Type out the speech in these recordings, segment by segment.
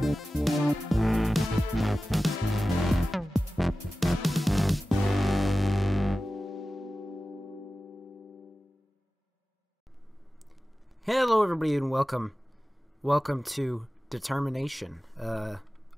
Hello, everybody, and welcome. Welcome to Determination. Uh,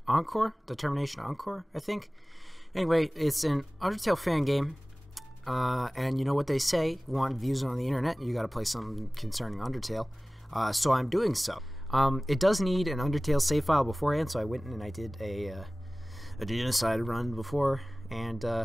Encore? Determination Encore, I think. Anyway, it's an Undertale fan game. Uh, and you know what they say? Want views on the internet? You gotta play something concerning Undertale. Uh, so I'm doing so. Um, it does need an Undertale save file beforehand, so I went in and I did a, uh, a genocide run before. And uh,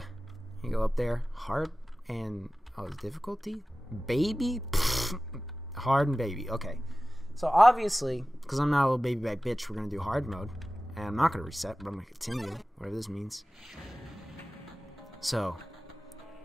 you go up there, hard and oh, difficulty, baby, hard and baby. Okay, so obviously, because I'm not a little baby back bitch, we're gonna do hard mode, and I'm not gonna reset, but I'm gonna continue, whatever this means. So,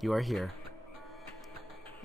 you are here.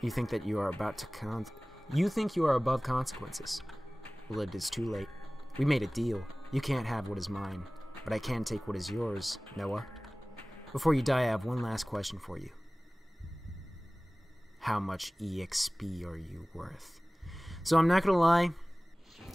You think that you are about to con. You think you are above consequences. Well, it is too late. We made a deal. You can't have what is mine, but I can take what is yours, Noah. Before you die, I have one last question for you. How much EXP are you worth? So I'm not gonna lie,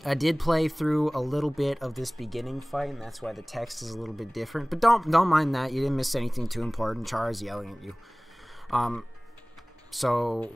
I did play through a little bit of this beginning fight, and that's why the text is a little bit different. But don't don't mind that. You didn't miss anything too important. Char is yelling at you. Um, so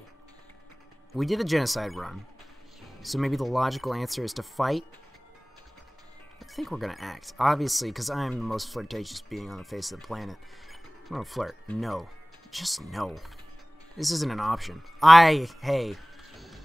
we did a genocide run. So maybe the logical answer is to fight. I think we're gonna act, obviously, because I am the most flirtatious being on the face of the planet. I'm gonna flirt. No, just no. This isn't an option. I hey,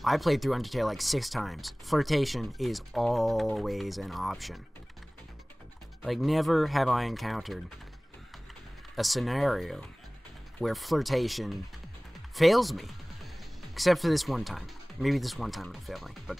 I played through Undertale like six times. Flirtation is always an option. Like, never have I encountered a scenario where flirtation fails me. Except for this one time. Maybe this one time it'll fail me, but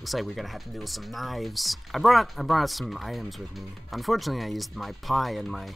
looks like we're gonna have to deal with some knives. I brought I brought some items with me. Unfortunately, I used my pie and my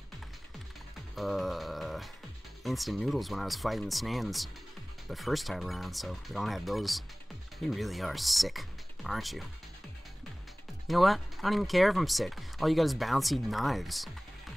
uh, instant noodles when I was fighting the Sans the first time around, so we don't have those. You really are sick, aren't you? You know what? I don't even care if I'm sick. All you got is bouncy knives.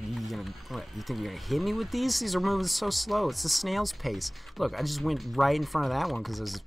You gonna what? You think you're gonna hit me with these? These are moving so slow. It's the snail's pace. Look, I just went right in front of that one because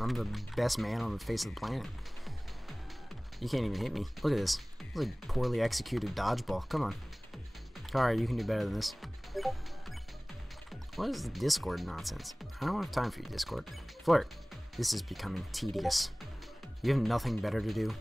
I'm the best man on the face of the planet. You can't even hit me. Look at this. Like poorly executed dodgeball. Come on. Alright, you can do better than this. What is the Discord nonsense? I don't have time for you, Discord. Flirt. This is becoming tedious. You have nothing better to do?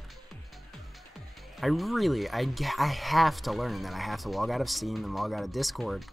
I really, I, I have to learn that I have to log out of Steam and log out of Discord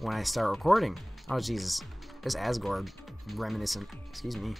when I start recording. Oh, Jesus. There's Asgore reminiscent. Excuse me.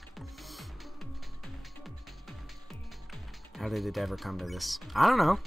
How did it ever come to this? I don't know.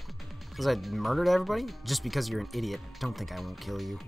Because I murdered everybody? Just because you're an idiot. Don't think I won't kill you.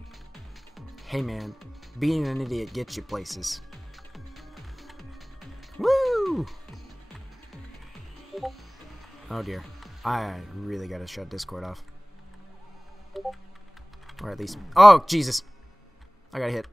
Hey man, being an idiot gets you places. Woo! Oh dear. I really gotta shut Discord off. Or at least... Oh, Jesus! I got hit.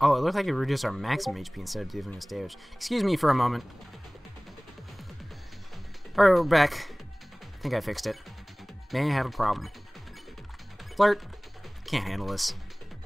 Oh, it looked like it reduced our maximum HP instead of giving us damage. Excuse me for a moment. Alright, we're back. I think I fixed it. May I have a problem? Flirt. Can't handle this.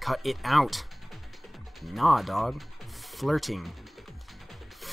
Cut it out. Nah, dog. Flirting.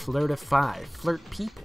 Flirtify. Flirt people.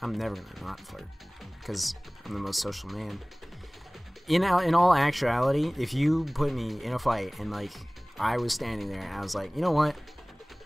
I'm never gonna not flirt. Because I'm the most social man. In, in all actuality, if you put me in a fight and, like, I was standing there and I was like, you know what?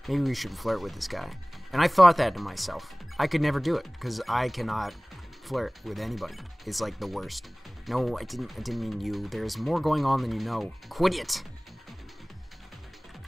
Maybe we should flirt with this guy. And I thought that to myself. I could never do it because I cannot flirt with anybody. It's like the worst. No, I didn't I didn't mean you. There's more going on than you know. Quit it!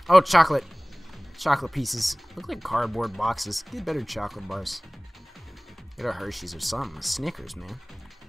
Oh, chocolate. Chocolate pieces. Look like cardboard boxes. Get better chocolate bars. Get a Hershey's or something. Snickers, man.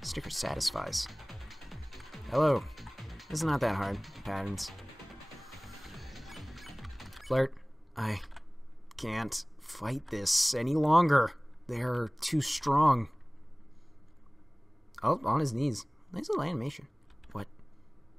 Snickers satisfies. Hello. It's not that hard. Patterns. Flirt. I can't fight this any longer. They're too strong. Oh, on his knees. Nice little animation. What?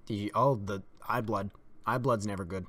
Did you? Oh, the eye blood. Eye blood's never good.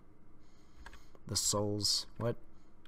The souls. What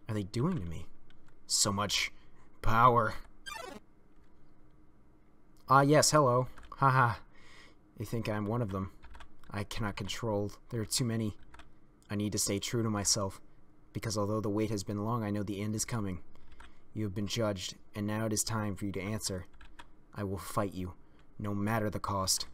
are they doing to me? So much power. Ah, yes, hello. Haha. They think I'm one of them. I cannot control. There are too many. I need to stay true to myself. Because although the wait has been long, I know the end is coming. You have been judged, and now it is time for you to answer. I will fight you, no matter the cost.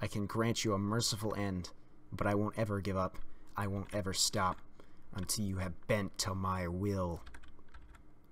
I can grant you a merciful end, but I won't ever give up. I won't ever stop until you have bent to my will.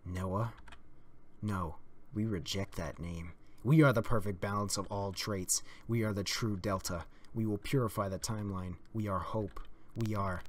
Noah? No, we reject that name. We are the perfect balance of all traits. We are the true Delta. We will purify the timeline. We are hope. We are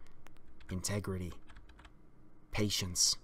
integrity, patience,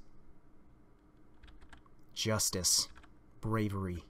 justice, bravery,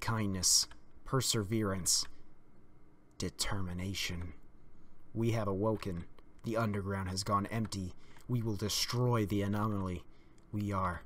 kindness, perseverance, determination. We have awoken. The underground has gone empty. We will destroy the anomaly. We are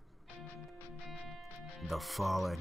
the Fallen.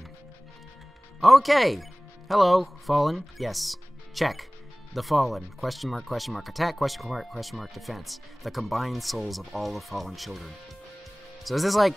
Okay. Hello, Fallen. Yes. Check. The Fallen. Question mark, question mark, attack, question mark, question mark, defense. The combined souls of all the fallen children. So is this like...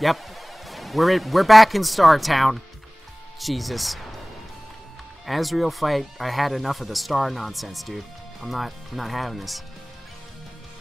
Yep. We're, in, we're back in Star Town. Jesus. Asriel fight, I had enough of the star nonsense, dude. I'm not, I'm not having this.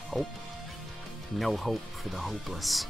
Hope. No hope for the hopeless.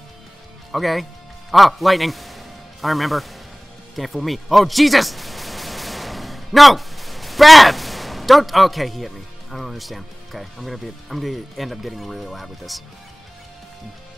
Okay. Ah, lightning. I remember. Can't fool me. Oh, Jesus! No! Bad! Don't- Okay, he hit me. I don't understand. Okay, I'm gonna be- I'm gonna end up getting really loud with this.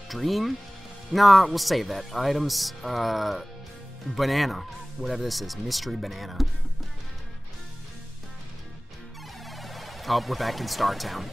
Dream? Nah, we'll save that. Items, uh... Banana. Whatever this is. Mystery banana. Oh, we're back in Star Town.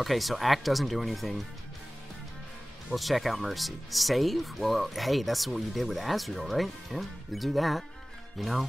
Okay, so Act doesn't do anything. We'll check out Mercy. Save? Well, hey, that's what you did with Asriel, right? Yeah, you do that. You know?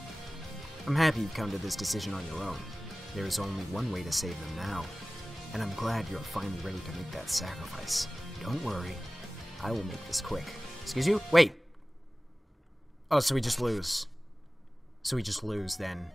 I'm happy you've come to this decision on your own. There is only one way to save them now. And I'm glad you're finally ready to make that sacrifice. Don't worry. I will make this quick. Excuse you? Wait! Oh, so we just lose. So we just lose, then.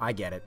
I get it.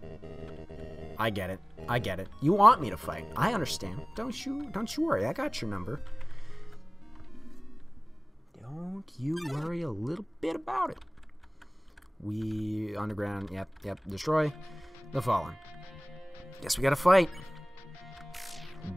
I get it. I get it. You want me to fight. I understand. Don't you don't you worry. I got your number. Don't you worry a little bit about it. We underground, yep, yep, destroy the fallen. Guess we gotta fight.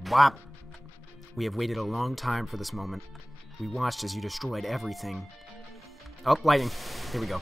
Whop. We have waited a long time for this moment. We watched as you destroyed everything. Oh, lightning. Here we go.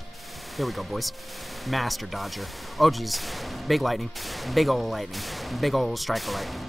Here we go, boys. Master Dodger. Oh, jeez. Big lightning. Big ol' lightning. Big ol' strike of lightning.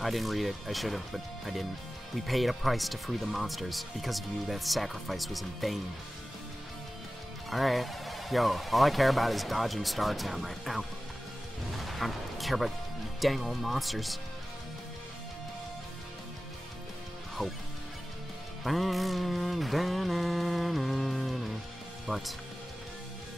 I didn't read it. I should have, but I didn't. We paid a price to free the monsters. Because of you, that sacrifice was in vain. Alright. Yo, all I care about is dodging Star Town right now. I don't care about dang old monsters. Hope. But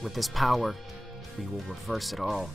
with this power, we will reverse it all.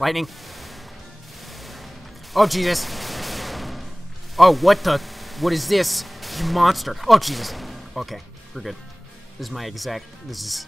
Lightning! Oh, Jesus! Oh, what the? What is this? You monster! Oh, Jesus! Okay, we're good. This is my exact... This is...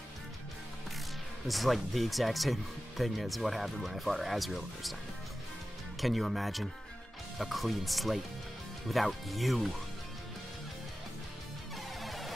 This is like the exact same thing as what happened when I fought Asriel the first time. Can you imagine? A clean slate without you.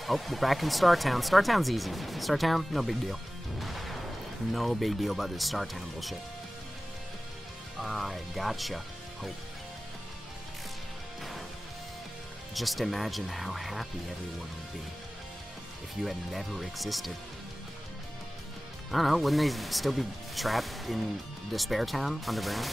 Oh, we're back in Startown. Startown's easy. Startown, no big deal. No big deal about this Startown bullshit. I gotcha. Hope. Just imagine how happy everyone would be if you had never existed. I don't know, wouldn't they still be trapped in Despair Town underground?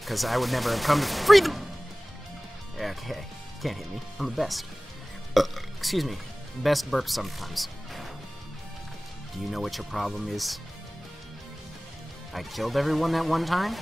Because I would never have come to free them! Okay. Can't hit me. I'm the best. Excuse me. Best burp sometimes. Do you know what your problem is? I killed everyone that one time?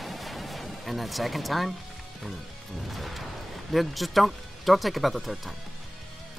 And that second time? And the, and the third time. Yeah, just don't don't think about the third time.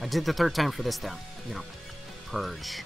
I did the third time for this down. You know. Purge.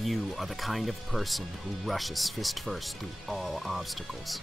You are the kind of person who rushes fist first through all obstacles.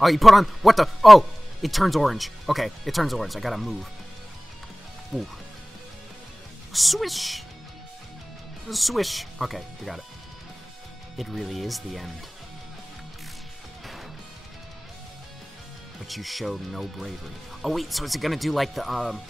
Oh, you put on... What the... Oh! It turns orange. Okay, it turns orange. I gotta move. Ooh. Swish! Swish! Okay, we got it. It really is the end. But you showed no bravery. Oh wait, so is it gonna do like the, um...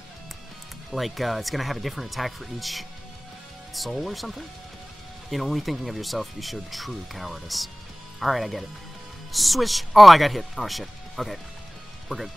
Like, uh, it's gonna have a different attack for each soul or something? In only thinking of yourself, you showed true cowardice. Alright, I get it. Switch. Oh, I got hit. Oh, shit. Okay. We're good.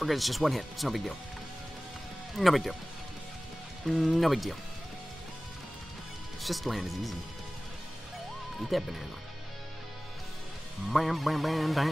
We're good. It's just one hit. It's no big deal. No big deal. No big deal. It's just land is easy. Eat that banana. Bam, bam, bam, bam.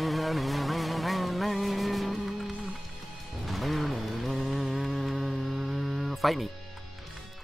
Fight me.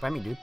Fight me, dude.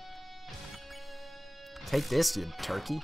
Take this, you turkey.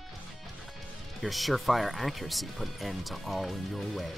Your surefire accuracy put an end to all in your way.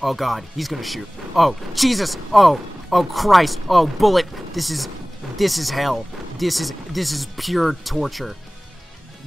Oh god, he's gonna shoot. Oh, Jesus! Oh, oh Christ! Oh, bullet! This is, this is hell. This is, this is pure torture.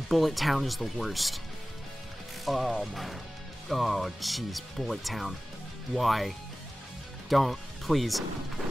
Bullet Town is the worst. Oh my, oh jeez, Bullet Town. Why? Don't, please.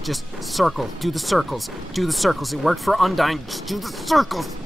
Just circle, do the circles, do the circles. It worked for Undyne, just do the circles!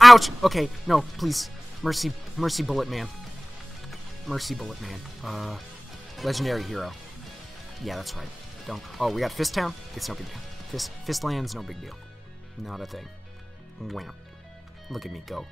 Ouch! Okay, no, please. Mercy, Mercy Bullet Man. Mercy Bullet Man. Uh, legendary hero. Yeah, that's right. Don't. Oh, we got Fist Town? It's no deal. Fist, Fist Land's no big deal. Not a thing. Wham. Look at me go.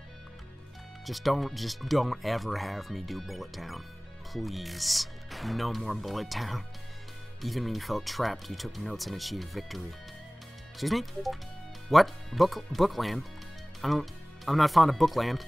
Just don't, just don't ever have me do Bullet Town. Please. No more Bullet Town. Even when you felt trapped, you took notes and achieved victory. Excuse me? What? Book, Bookland? I don't, I'm not fond of Bookland.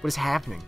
What is happening?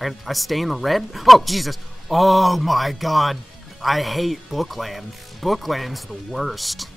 I, I stay in the red? Oh, Jesus! Oh my god! I hate Bookland. Bookland's the worst.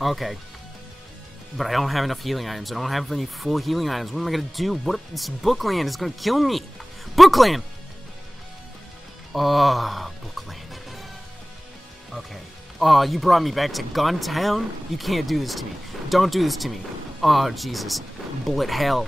Okay. But I don't have enough healing items. I don't have any full healing items. What am I gonna do? What if this Bookland is gonna kill me? Bookland! Oh, Bookland. Okay. Oh, you brought me back to Guntown? You can't do this to me. Don't do this to me. Oh, Jesus. Bullet hell.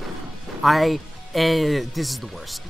I... Eh, this is the worst.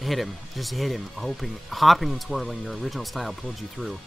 Hit him. Just hit him. Hoping... Hopping and twirling your original style pulled you through.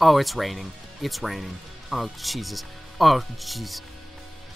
Oh, it's raining. It's raining. Oh, Jesus. Oh, jeez.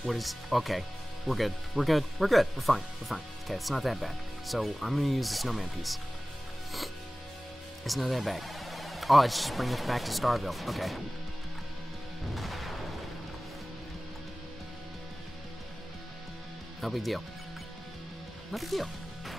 What is... Okay. We're good. We're good. We're good. We're fine. We're fine. Okay, it's not that bad. So, I'm gonna use the snowman piece. It's not that bad. Oh, it's just bringing us back to Starville. Okay. No big deal. No big deal.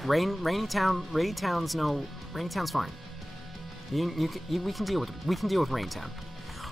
Rain, Rainy Town, Rainy Town's no, Rainy Town's fine. You, you, you, we can deal with, we can deal with Rain Town.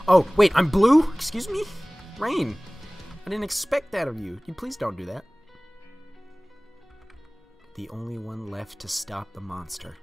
Oh, wait, I'm blue? Excuse me? Rain. I didn't expect that of you. You please don't do that. The only one left to stop the monster.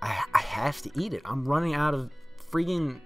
I, I have to eat it. I'm running out of freaking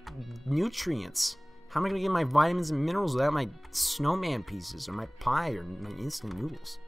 nutrients. How am I to get my vitamins and minerals without my snowman pieces or my pie or my instant noodles?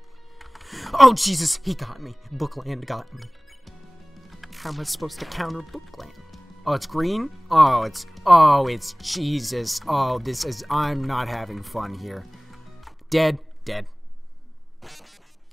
Oh, Jesus, he got me. Bookland got me. How am I supposed to counter Bookland? Oh, it's green? Oh, it's, oh, it's Jesus. Oh, this is, I'm not having fun here. Dead, dead.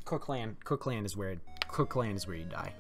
Cookland, Cookland is where, Cookland is where you die.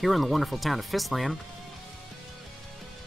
Here in the wonderful town of Fistland,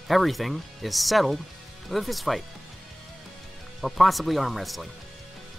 everything is settled with a fist fight. Or possibly arm wrestling.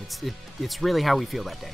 It's, it, it's really how we feel that day.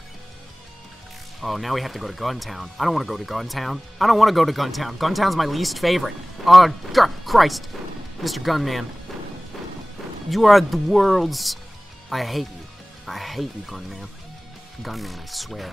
Oh, now we have to go to Guntown. I don't want to go to Guntown. I don't want to go to Guntown. Guntown's my least favorite. Oh, God, Christ. Mr. Gunman. You are the world's... I hate you. I hate you, Gunman. Gunman, I swear.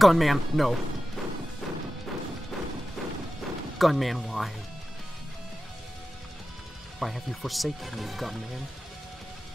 Gunman, no. Gunman, why? Why have you forsaken me, Gunman?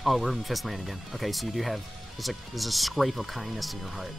Oh, we're in Fistland again. Okay, so you do have... There's a, there's a scrape of kindness in your heart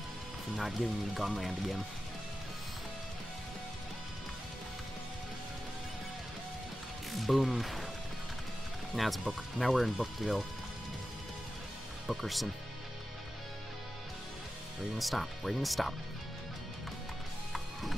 for not giving me Gunland again. Boom. Now it's Book. Now we're in Bookville. Bookerson. Where are you gonna stop? Where are you gonna stop?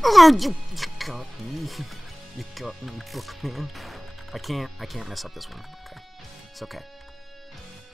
Oh, you, you got me. You got me, Bookman. I can't, I can't mess up this one. Okay. It's okay.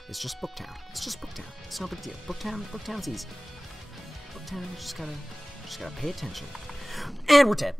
It's just Booktown. It's just Booktown. It's no big deal. Booktown, Booktown's easy. Booktown, just gotta, just gotta pay attention. And we're dead.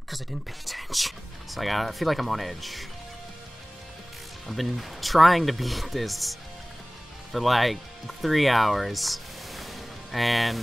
Because I didn't pay attention. So like, I feel like I'm on edge. I've been trying to beat this for like three hours. And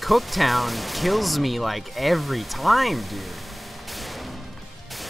Cooktown kills me like every time, dude.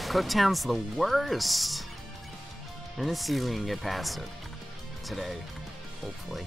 Cooktown's the worst. Gonna see if we can get past it today, hopefully.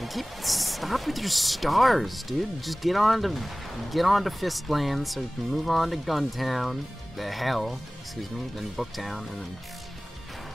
And keep stop with your stars, dude. Just get on to get on to Fistland so you can move on to Guntown, the hell, excuse me, then Booktown, and then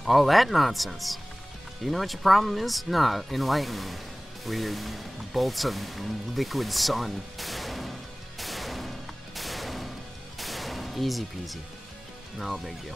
all that nonsense. You know what your problem is? Nah, enlighten me with your bolts of liquid sun. Easy peasy. No big deal.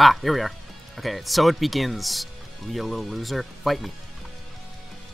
Ah, here we are. Okay, so it begins. You little loser. Fight me.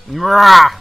Mrah!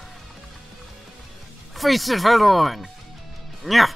Face it head on! Yeah!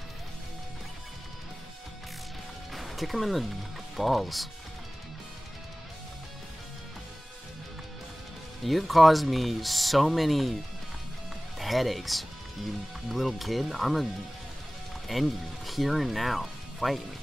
Kick him in the balls. You've caused me so many headaches, you little kid. I'm gonna end you here and now. Fight me.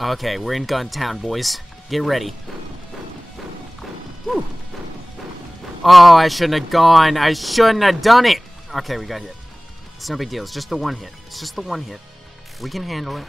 Okay, we're in Gun Town, boys. Get ready. Whew. Oh, I shouldn't have gone. I shouldn't have done it. Okay, we got hit. It's no big deal. It's just the one hit. It's just the one hit. We can handle it.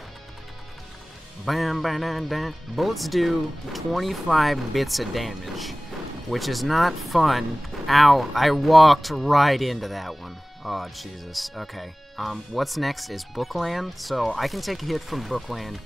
Bam, bam, bam, bam. Bullets do 25 bits of damage, which is not fun. Ow, I walked right into that one. Oh, Jesus. Okay. Um, what's next is Bookland, so I can take a hit from Bookland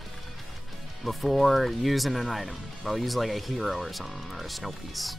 before using an item. I'll use like a hero or something, or a snow piece.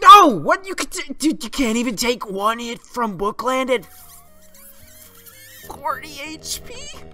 No! What? You could dude, you can't even take one hit from Bookland at 40 HP?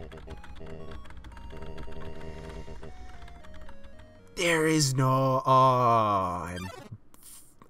There is no... Oh, I'm,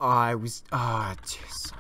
oh I was... Ah, oh, just...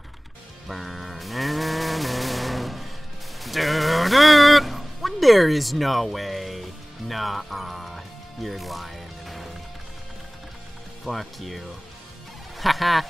There is no way. Nah, -uh. you're lying to me. Fuck you. Haha.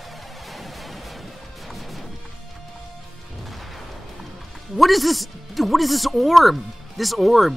what is this? What is this orb? This orb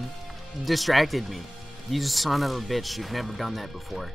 distracted me. You son of a bitch, you've never done that before.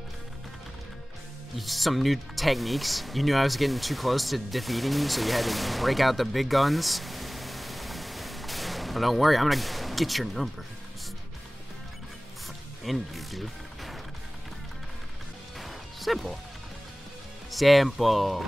You, some new techniques? You knew I was getting too close to defeating you, so you had to break out the big guns? Don't worry, I'm gonna get your number. End you, dude. Simple. Simple.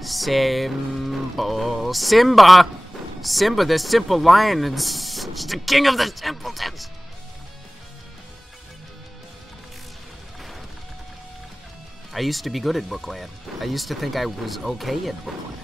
Simple. Simba! Simba, the simple lion, is the king of the simpletons! I used to be good at Bookland. I used to think I was okay at Bookland.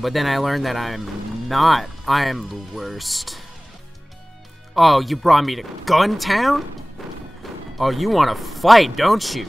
But then I learned that I'm not. I am the worst. Oh, you brought me to Guntown? Oh, you want to fight, don't you?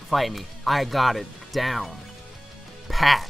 Fight me. I got it down. Pat.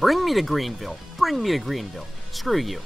Bring me to Greenville. Bring me to Greenville. Screw you.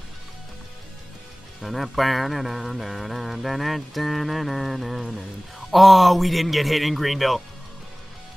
Oh, we didn't get hit in Greenville.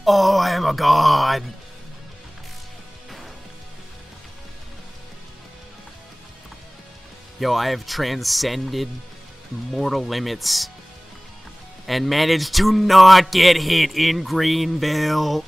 Oh, I am a god! Yo, I have transcended mortal limits and managed to not get hit in Greenville.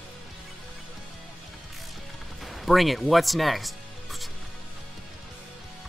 Bring it. What's next?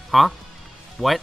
Huh? What?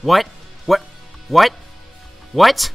What? What? What? What?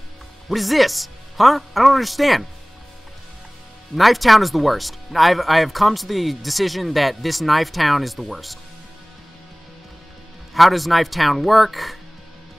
What is this? Huh? I don't understand. Knife Town is the worst. I've, I have come to the decision that this Knife Town is the worst. How does Knife Town work?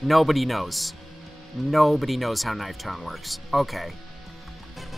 Nobody knows. Nobody knows how Knife Town works. Okay.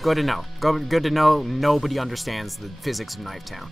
Good to know. Good, to know nobody understands the physics of Knife Town.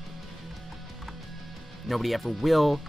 Nobody ever will.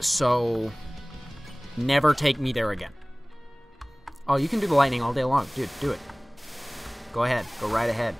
So, never take me there again. Oh, you can do the lightning all day long. Dude, do it. Go ahead. Go right ahead.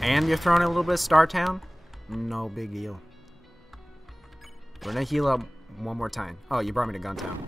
And you're throwing a little bit of Star Town? No big deal. We're gonna heal up one more time. Oh, you brought me to Guntown.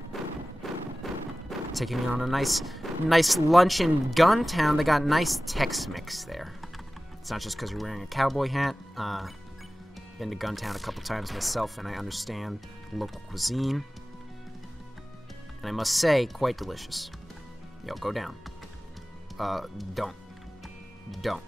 Taking me on a nice, nice lunch in Guntown. They got nice Tex-Mex there. It's not just because you're wearing a cowboy hat. Uh, been to Guntown a couple times myself, and I understand local cuisine and I must say, quite delicious. Yo, go down. Uh, don't. don't.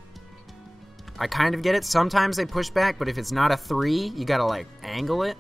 I kind of get it. Sometimes they push back, but if it's not a three, you gotta like angle it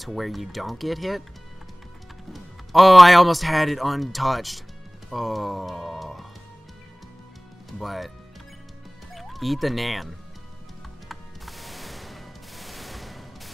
to where you don't get hit. Oh, I almost had it untouched. Oh. But eat the nan.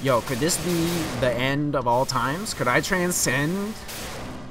Yo, could this be the end of all times? Could I transcend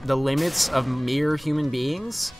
the limits of mere human beings?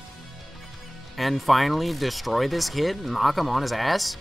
And finally destroy this kid knock him on his ass?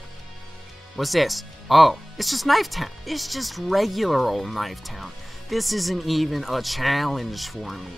What's this? Oh, it's just Knife Town. It's just regular old Knife Town. This isn't even a challenge for me.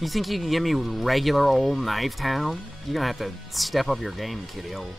You think you can give me regular old Knife Town? You're gonna have to step up your game, kitty old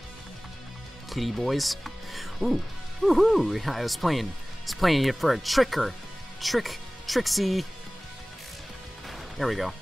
kitty boys. Ooh, woohoo! I was playing, was playing it for a tricker, trick, tricksy. There we go.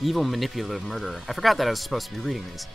Evil, manipulative murderer. I forgot that I was supposed to be reading these.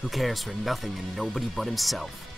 Who cares for nothing and nobody but himself?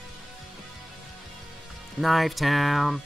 Knife Town.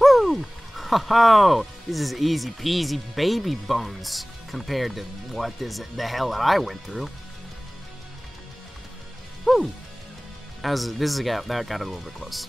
Woo! Ho ho! This is easy peasy baby bones compared to what is the hell that I went through. Woo! That was, this is gap that got a little bit close.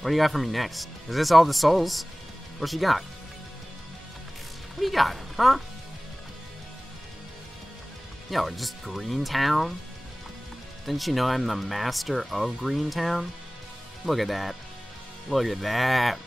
What do you got for me next? Is this all the souls? What you got? What do you got? Huh? Yo, just Greentown? Didn't you know I'm the master of Greentown? Look at that. Look at that.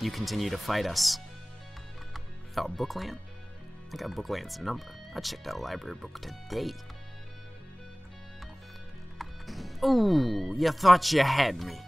You continue to fight us. Oh, Bookland? I got Bookland's number. I checked out library book today. Ooh, you thought you had me.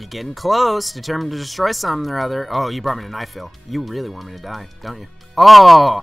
You getting close, determined to destroy something or other. Oh, you brought me to Knifeville. You really want me to die, don't you? Oh!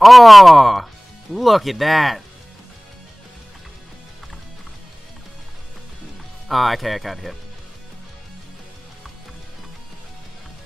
Oh! Look at that! Ah, oh, okay, I got hit.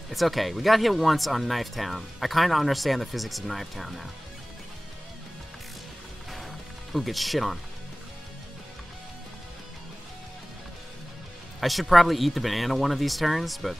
It's okay. We got hit once on Knife Town. I kind of understand the physics of Knife Town now. Ooh, get shit on. I should probably eat the banana one of these turns, but...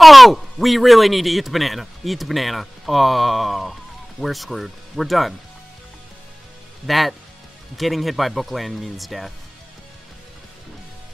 Oh! We really need to eat the banana. Eat the banana. Oh, we're screwed. We're done. That getting hit by Bookland means death.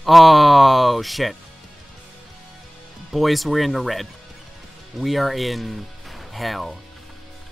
Oh, shit. Boys, we're in the red. We are in hell.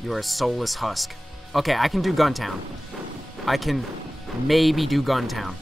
You're a soulless husk. Okay, I can do Guntown. I can maybe do Guntown.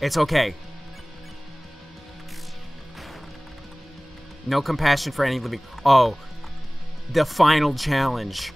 It's okay. No compassion for any living. Oh, the final challenge.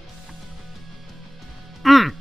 Mm.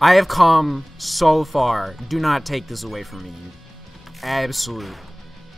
I have come so far. Do not take this away from me, absolute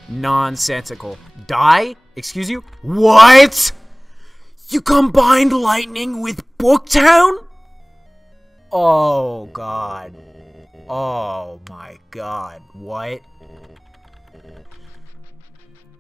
nonsensical. Die? Excuse you? What? You combined lightning with Booktown? Oh, God. Oh, my God. What?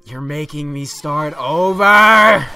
You're making me start over!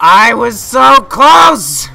I was so close!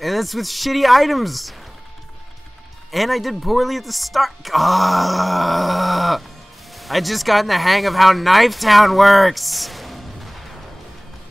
And it's with shitty items. And I did poorly at the start. Ah! I just got in the hang of how Knife Town works.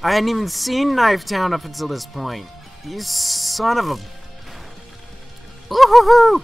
I hadn't even seen Knife Town up until this point. You son of a... Woohoo!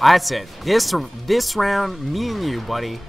That's it. This this round, me and you, buddy.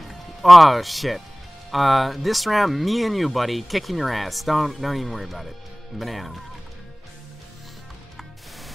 Oh shit. Uh, this round, me and you, buddy, kicking your ass. Don't don't even worry about it banana.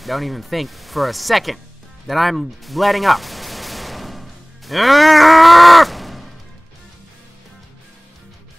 Don't even think for a second that I'm letting up.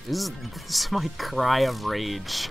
This is, this is my cry of rage.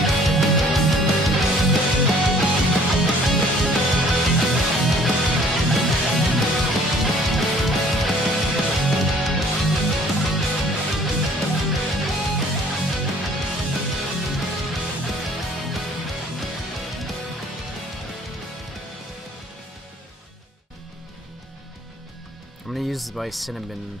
My cinnamon.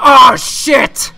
Oh shit!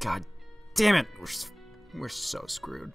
God damn it! We're we're so screwed.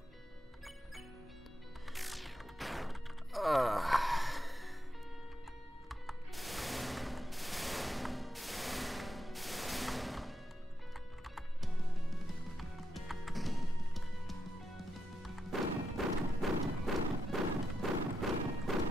Ugh.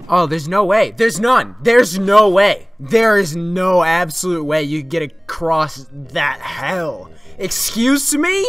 Oh, there's no way. There's none. There's no way. There is no absolute way you get across that hell. Excuse me?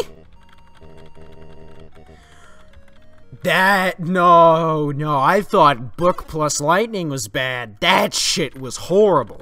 That no, no. I thought book plus lightning was bad. That shit was horrible.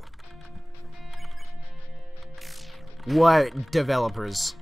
What developers,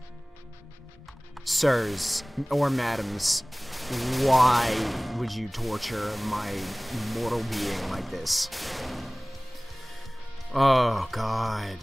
sirs or madams, why would you torture my mortal being like this? Oh god.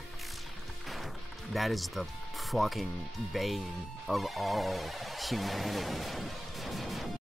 That is the fucking bane of all humanity.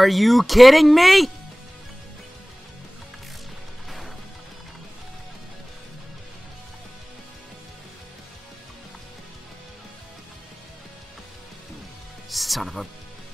Are you kidding me? Son of a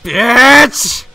bitch!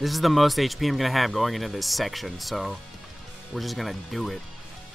This is the most HP I'm gonna have going into this section, so we're just gonna do it.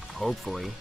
Hopefully.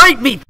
Fight me!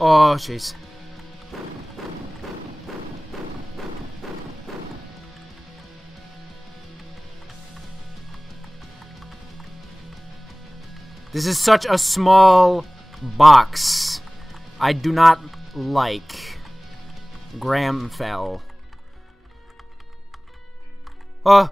Oh, jeez. This is such a small box. I do not like Gramfell. Uh,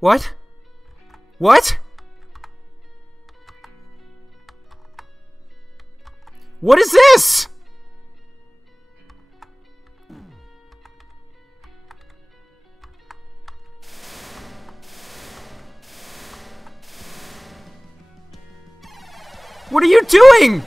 what? What? What is this? What are you doing?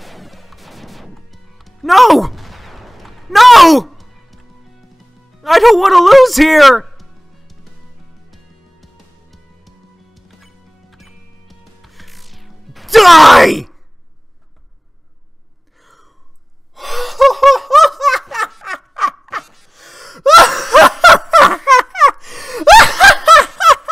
Don't want to lose here!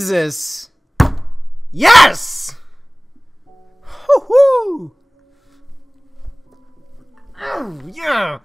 Jesus! Yes! Woohoo! Oh, yeah!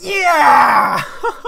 Yeah!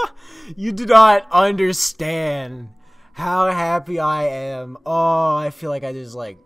you do not understand how happy I am. Oh, I feel like I just like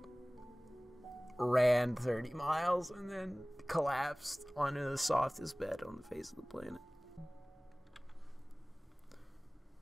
ran 30 miles and then collapsed onto the softest bed on the face of the planet.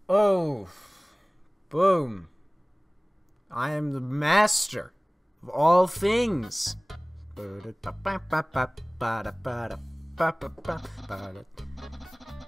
Oh, boom. I am the master of all things.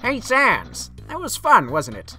Hey, Sans, that was fun, wasn't it?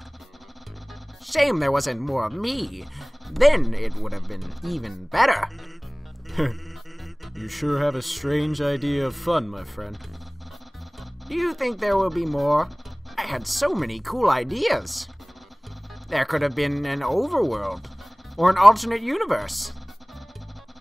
Shame there wasn't more of me. Then it would have been even better. You sure have a strange idea of fun, my friend. Do you think there will be more? I had so many cool ideas. There could have been an overworld, or an alternate universe.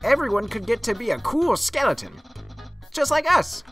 Everyone could get to be a cool skeleton, just like us.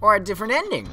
Or a different ending,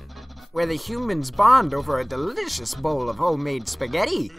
where the humans bond over a delicious bowl of homemade spaghetti.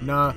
Nah,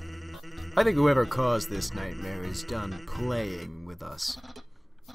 I think whoever caused this nightmare is done playing with us.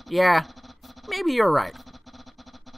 Yeah, maybe you're right.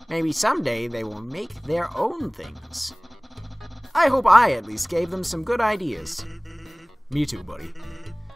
Maybe someday they will make their own things. I hope I at least gave them some good ideas. Me too, buddy.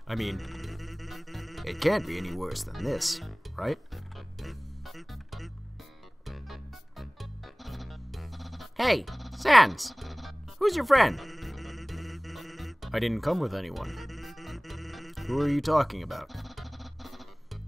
I mean, it can't be any worse than this, right? Hey, Sans, who's your friend? I didn't come with anyone. Who are you talking about?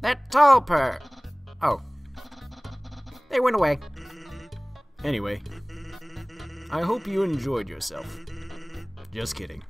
That tall per. Oh. They went away. Anyway, I hope you enjoyed yourself. Just kidding.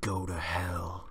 Go to hell.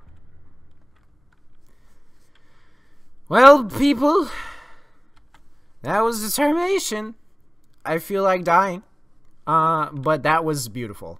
Well, people, that was determination. I feel like dying. Uh, but that was beautiful.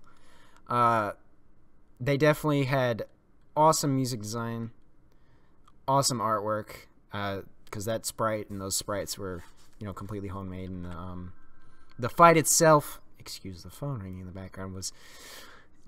Uh, they definitely had awesome music design, awesome artwork. Because uh, that sprite and those sprites were, you know, completely homemade. And um, the fight itself, excuse the phone ringing in the background, was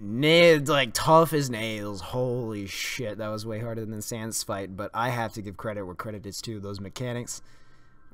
nailed like tough as nails. Holy shit, that was way harder than the Sans fight. But I have to give credit where credit is due. Those mechanics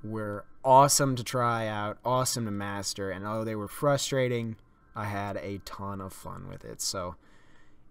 were awesome to try out, awesome to master, and although they were frustrating, I had a ton of fun with it. So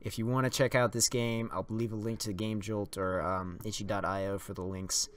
if you want to check out this game, I'll leave a link to Game Jolt or um, itchy.io for the links.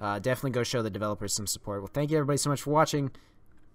uh, definitely go show the developers some support. Well, thank you everybody so much for watching.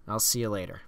I'll see you later.